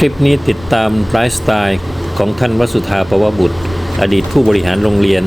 คลิปนี้ติดตามไลฟ์สไตล์ของท่านวสุธาปวบุตร อดีตผู้บริหารโรงเรียน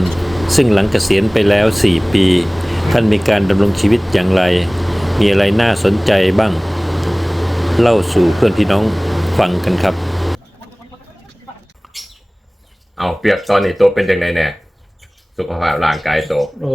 ซึ่งหลังเกษียณไปแล้ว 4 ปี ท่านมีการดำรงชีวิตอย่างไร มีอะไรน่าสนใจบ้าง เล่าสู่เพื่อนพี่น้องฟังกันครับ เอาเปรียบตอนนี้ตัวเป็นยังไงแน่สุขภาพร่างกายตัวโอ้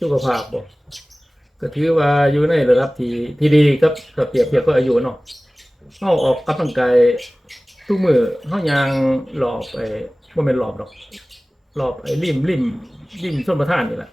สุขภาพบ่ก็ถือว่าอยู่ในระดับที่ที่ดีครับกับเปรียบเทียบก็อายุเนาะ เฮาออกกำลังกายทุกมื้อเฮายางรอบไอ้บ่แม่นรอบดอกรอบไอ้ริมริมริมชนประทานนี่แหละ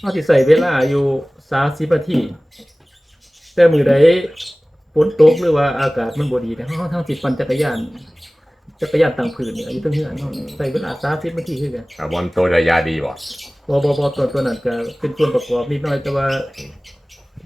เฮาสิใส่เวลาอยู่30นาทีแต่มื้อใดฝนตกหรือว่าอากาศมันบ่ดีเนี่ยเฮาทางสิปั่นจักรยานจักรยานต่างพื้นเนี่ยอยู่ตั้งเฮือนเฮาใส่เวลา30นาทีคือกันอะบอลตัวระยะดีบ่บอบอบอตัวตัวนั้นก็เป็นส่วนประกอบนิดหน่อยแต่ว่า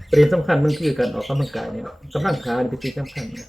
ประเด็นสำคัญมันคือการออกกำลังกายเนี่ยกำลังขานี่เป็นสิ่งสำคัญเนี่ย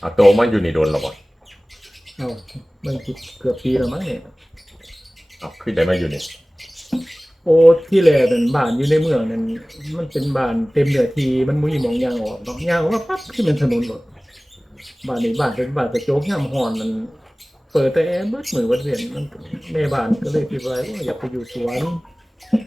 เอาตัวมันอยู่ในโดนแล้วบ่เอามันเกือบปีแล้วมั้งเนี่ยเอาขึ้นได้มาอยู่นี่โอ้ที่แรกนั่นบ้านอยู่ในเมืองนั่นมันเป็นบ้านเต็มเนื้อที่มันมุ้ยมองยางออกเนาะยางออกมาปั๊บขึ้นเป็นถนนรถบ้านนี้บ้านเป็นบ้านกระโจกย่ำหอนมันเปิดแต่แอร์เบิดมือวันเวียนมันแม่บ้านก็เลยคิดไว้ว่าอยากไปอยู่สวน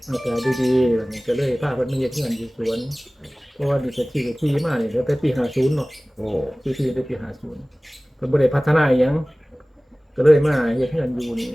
อากาศดีๆแบบนี้ก็เลยพาเพิ่นมาเฮ็ดงานอยู่สวน เพราะว่าดิฉันที่ที่มาเนี่ยตั้งแต่ปีห้าศูนย์เนาะโอ้ที่ที่ตั้งแต่ปีห้าศูนย์เพิ่นบ่ได้พัฒนาอิหยังก็เลยมาเฮ็ดงานอยู่นี่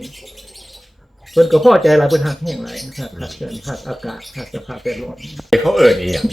เพิ่นก็พอใจหลายเพิ่นฮักแห้งหลายฮักฮักเกินฮักอากาศฮักสภาพแวดล้อมเขาเอิ้นอีหยัง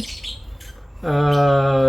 เอ่อ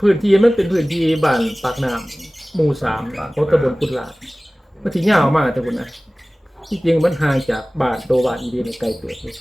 พื้นที่มันเป็นพื้นที่บ้านปากน้ำหมู่สามของตำบลกุดลาดมันสิยาวมากแต่พุ่นนะ ที่จริงมันห่างจากบานตัวบานอีดีในไกลเติบอยู่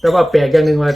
แต่ว่าแปลกอย่างหนึ่งว่า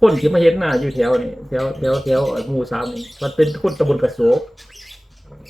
คนที่มาเห็นหน้าอยู่แถวนี่แถวแถวแถวหมู่สามนี่มันเป็นคนตำบลกระโสก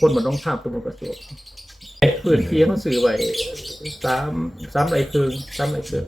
คนมันต้องข้ามตำบลกระโสกพื้นที่เขาซื้อไว้สามสามไรครึ่งสามไรครึ่ง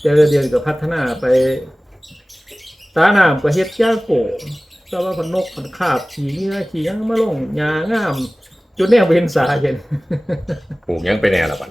เจอเดียวกับพัฒนาไปตาหน้ำก็เฮ็ดยาโกแต่ว่าพนกพันขาบขี่เงี้ยขี่ยังมาลงยางาม จนแนวเห็นสาเห็นปลูกหยังไปแน่ละบัด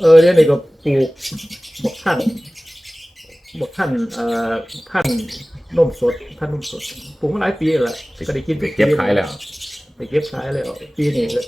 เออเดี๋ยวนี้ก็ปลูกบักพันธุ์บักพันธุ์เอ่อพันธุ์นมสดพันธุ์นมสดปลูกมาหลายปีแล้วก็ได้กินไปเก็บขายแล้ว ไปเก็บขายแล้วปีนี้ก็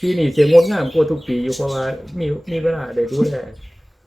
ปีนี้เสียงดงามกว่าทุกปีอยู่เพราะว่ามีมีเวลาได้ดูแล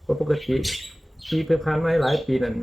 เพราะปกติปีเพิ่ผ่านมาหลายปีนั้น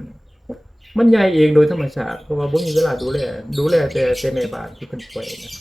มันใหญ่เองโดยธรรมชาติเพราะว่าบ่มีเวลาดูแลดูแลแต่แต่แม่บ้านที่เพิ่นป่วยนะ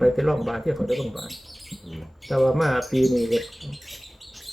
ไปแต่โรงพยาบาลที่เขาได้โรงพยาบาลแต่ว่ามาปีนี้ก็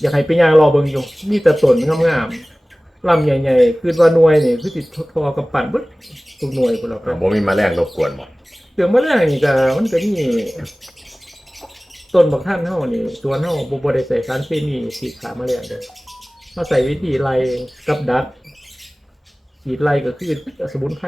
อยากให้ไปย่างรอเบิ่งอยู่มีแต่ต้นงามๆลำใหญ่ๆคือว่าหน่วยนี่คือติดทอกับปั่นเบิดทุกหน่วยพุ่นล่ะคอ่ารับบ่มีแมลงรบกวนบ่เรื่องมะแรงนี่ก็มันก็มีต้นบักท่านเฮานี่สวนเฮาบ่บ่ได้ใส่สารเคมีฉีดขาแมลงเด้อเราใส่วิธีไล่กับดักฉีดไล่ก็คือสมุนไพร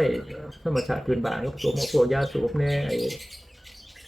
ธรรมชาติพื้นบ้านก็ผสมกับพวกยาสูบแน่ไ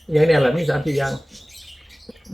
อ้อยังเนี่ยแหละมีสารสี่อย่าง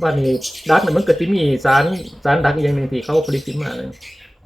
บ้านนี้ดักเนี่ยมันเก็จะมีสารสารดักอย่างหนึ่งที่เขาผลิตขึ้นมาเลย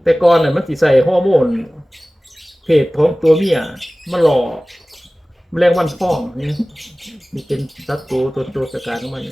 แต่ก่อนเนี่ยมันสิใส่ฮอร์โมนเพศของตัวเมียมาหล่อแมลงวันทองนี่นี่เป็นสัตว์ตัวตัวตัวสการของมัน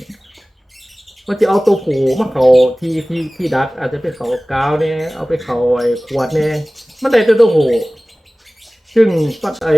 มันจะเอาตัวผูมาเขาที่ที่ที่ดัก อาจจะเป็นเขากาวเนี่ยเอาไปเขาไอ้ขวดเนี่ยมันได้แต่ตัวผูซึ่งปัดไอ้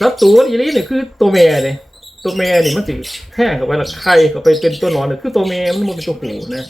สัตว์ตัวอีนี้เนี่ยคือตัวแม่เนี่ย ตัวแม่นี่มันสิแท่งเข้าไปและไข่เข้าไปเป็นตัวหนอนเนี่ยคือตัวแม่มันบ่เป็นตัวผูนะ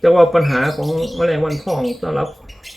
แต่ว่าปัญหาของแมลงวันทองสำหรับ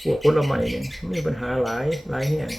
พวกคนละใหม่เนี่ยมีปัญหาหลายหลายแห่ง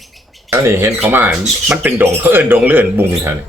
แล้วนี่เห็นเขามา มันเป็นดงเขาเอิ้นดงเลื่อนบุงแถวนี้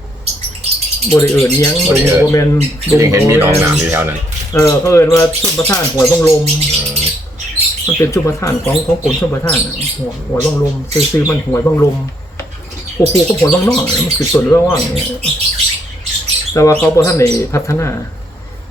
บริเอิญยังบ่ได้เอิ้นโบแมนยังเห็นมีหนองน้ำอยู่แถวนั้นเออเขาเอิญว่าชุบประทานหวยบังลมมันเป็นชุบประทานของของกรมชุบประทานน่ะหัวหวยบังลมซื้อซื้อมันหวยบังลม ครูครูก็หวยบังนอกมันคือส่วนระหว่างเนี่ยแต่ว่าเขาบอกท่านในพัฒนา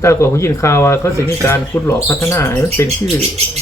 แต่ก็ผมยินข่าวว่าเขาสิมีการขุดหลอกพัฒนาให้มันเป็นชื่อ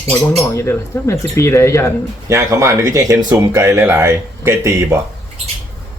หวยบังนอกอย่างเดียวเลยจักแม่นสิปีใดยันย่างเขามานี่ก็จะเห็นซุ่มไก่หลายๆไก่ตีบ่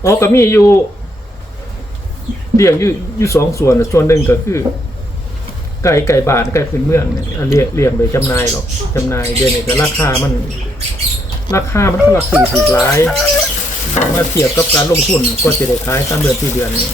อ๋อก็มีอยู่เลี้ยงอยู่อยู่สองส่วนน่ะส่วนหนึ่งก็คือไก่ไก่บานไก่พื้นเมืองเนี่ยอะเลี้ยงเลี้ยงไปจำหน่ายหรอกจำหน่ายเดือนนี้ก็ราคามัน ราคามันก็ราคาถูกร้าย มาเทียบกับการลงทุนก็จะได้ขายตามเดือนที่เดือนนี่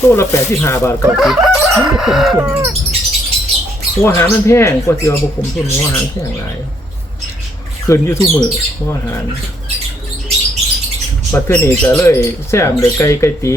ตัวละแปดที่ห้าบาทเก้าสิบมันไม่คุ้มทุนหัวอาหารมันแพงกว่าเจียวบุคุ้มทุนหัวอาหารแพงหลายขึ้นอยูทูบมือหัวอาหารปัจจุบันนี้ก็เลยแซมเลยไก่ไก่ตี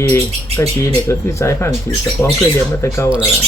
ไก่ตีเนี่ยก็คือสายพันธุ์ที่เจ้าของเคยเลี้ยงมาแต่เก่าแล้วล่ะ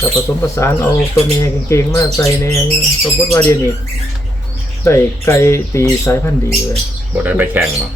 ก็ผสมผสานเอาตัวเมียเก่งๆมาใส่ในสมมติว่าเดี๋ยวนี้ได้ไก่ตีสายพันธุ์ดีเลย บ่ได้ไปแข่งมา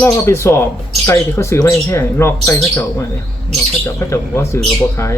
ลองเอาไปสอบไก่ที่เขาซื้อมาแพงๆนอกไก่เขาเจ้ามาเนี่ยนอกเขาเจ้าเขาเจ้าบอกว่าซื้อกับบ่ขาย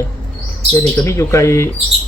เดี๋ยวนี้ก็มีอยู่ไก่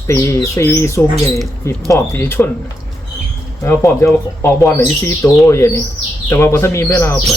ตีซีซุ่มอย่างนี้ที่พร้อมที่จะชนแล้วพร้อมจะเอาออกบอลไหนที่ซีโตวอย่างนี้แต่ว่าพอถ้ามีเวลาเอาไป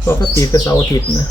เพราะเขาตีเป็นเสาร์อาทิตย์นะ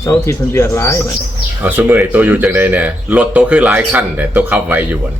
เสาร์อาทิตย์มันเดือดร้ายมันเอาสมมุติตัวอยู่จังไดแน่รถตัวคือหลายคันแต่ตัวขับไวอยู่บ่น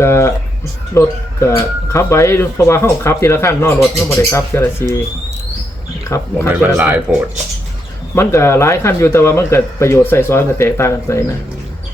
ก็รถ ก็ขับไว้เพราะว่าเขาขับทีละขั้นเนอกรถมันบ่ได้ขับทีละซีครับบ่แม่นมันหลายโพดมันก็หลายขั้นอยู่แต่ว่ามันเกิดประโยชน์ใส่ซ้อนก็แตกต่างกันไปนะ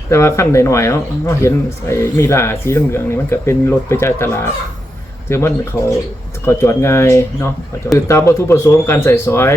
แต่ว่าขั้นหน่อยๆเนาะเราเห็นไอ้มีลาสีเหลืองๆนี่มันก็เป็นรถไปจ่ายตลาดคือมันเขาเขาจอดง่ายเนาะเขาจอดคือตามวัตถุประสงค์การใส่ซอย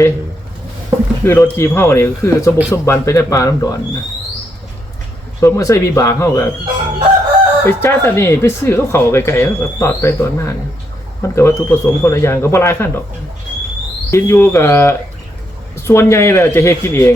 คือรถจีบเฮานี่คือสมบุกสมบันไปในป่าน้ำดอนนะส่วนเมื่อใส่บีบากเฮาก็ ไปจ่ายแต่นี่ไปซื้อเขาเขาไกลๆแล้วก็ตอดไปตอนหน้าเนี่ยมันก็วัตถุประสงค์คนละอย่างก็บ่หลายขั้นดอก กินอยู่กับส่วนใหญ่แล้วจะเฮ็ดกินเอง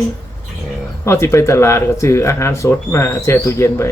เอาสิไปตลาดก็ซื้ออาหารสดมาแช่ตู้เย็นไป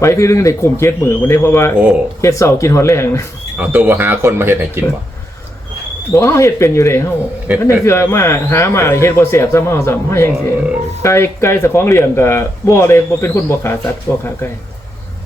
ไปที่นึงได้คุมเจ็ดมือวันนี้เพราะว่าโอ้เฮ็ดเสาร์กินฮอดแรงนะเอาตัวบ่หาคนมาเฮ็ดให้กินบ่บอกเฮาเฮ็ดเป็นอยู่เลยเฮาอันนี้คือมาหามาเฮ็ดบ่แซ่บซ้ำเฮาซ้ำเฮายังสิไก่ไก่สะของเลี้ยงก็บ่เลยบ่เป็นคนบ่ขาสัตว์บ่ขาไก่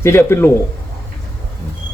สิเรียกเป็นลูก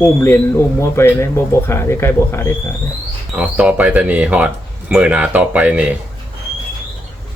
อุ้มเล่นอุ้มมัวไปนะบ่บ่ขาได้ไก่บ่ขาได้ขาดนะเอาต่อไปแต่นี่ฮอดมื้อหน้าต่อไปนี่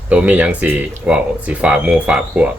ตัวมีหยังสิเว้าสิฝากหมู่ฝากพวก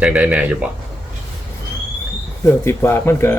จังไดแน่อยู่บ่เรื่องสิฝากมันก็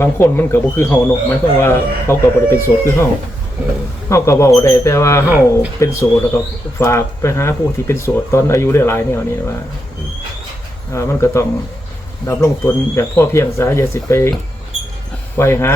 บางคนมันก็บ่คือเฮาเนาะหมายความว่าเขาก็บ่ได้เป็นโสดคือเฮาเฮาก็เว้าได้แต่ว่าเฮาเป็นโสดแล้วก็ฝากไปหาผู้ที่เป็นโสดตอนอายุได้หลายแนวนี้ว่าอ่ามันก็ต้อง ดำรงตนแบบพ่อเพียงซะอย่าสิไปไปหา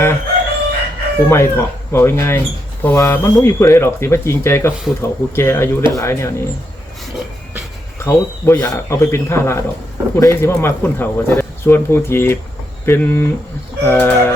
ผู้ใหม่เถาะบอกง่ายๆเพราะว่ามันบ่มีผู้ใดหรอกที่ว่าจริงใจกับผู้เฒ่าผู้แก่อายุได้หลายแนวนี้ เขาบ่อยากเอาไปเป็นภาระดอก ผู้ใดสิมามาคนเฒ่าก็จะได้ส่วนผู้ที่เป็นเอ่อ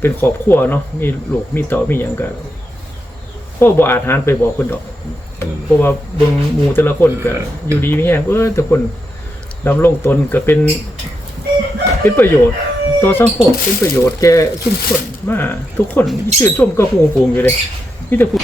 เป็นครอบครัวเนาะมีลูกมีเต่อมีอย่างกันพ่อบ่อาจหารไปบอกคนดอกอืมเพราะว่าเบิ่งหมู่แต่ละคนก็อยู่ดีมีแฮงเออแต่คน ดำรงตนก็เป็น เป็นประโยชน์ต่อสังคมเป็นประโยชน์แก่ชุมชนมา ทุกคนชื่อชมก็ฟูงฟูงอยู่เลยมีแต่ผู้